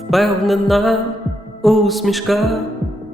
впевнена усмішка,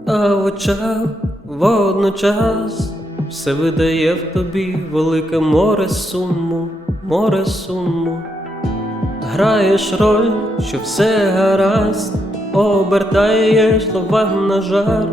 а в очах водночас все видає в тобі велике море суму, море суму. Граєш роль, що все гаразд, обертаєш слова на жар,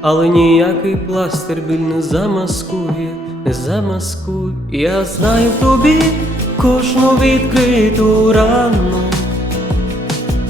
але ніякий пластир біль не замаскує, не замаскує. Я знаю тобі кожну відкриту рану.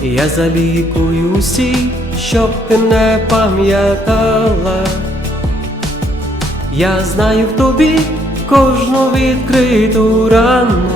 Я залікую усі, щоб ти не пам'ятала. Я знаю в тобі кожну відкриту рану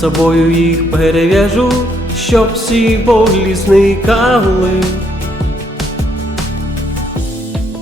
собою їх перев'яжу, щоб всі болі зникали.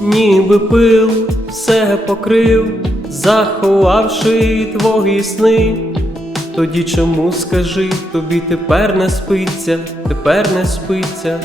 Ніби пил все покрив, заховавши твої сни. Тоді чому скажи, тобі тепер не спиться, тепер не спиться.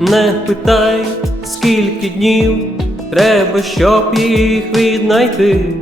Не питай, скільки днів треба, щоб їх віднайти.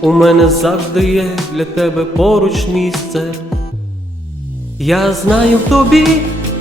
У мене завжди є для тебе поруч місце. Я знаю в тобі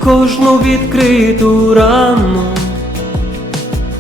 кожну відкриту рану.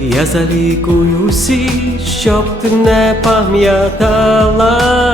Я залікую усі, щоб ти не пам'ятала.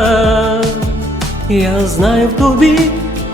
Я знаю в тобі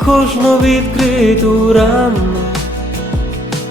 кожну відкриту рану.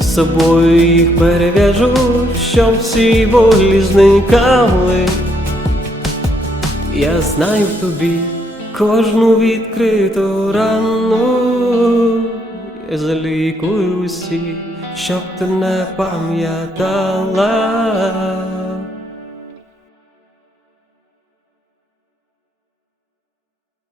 З собою їх перев'яжу, щоб всі болі зникали. Я знаю в тобі кожну відкриту рану, я залікую усі, щоб ти не пам'ятала.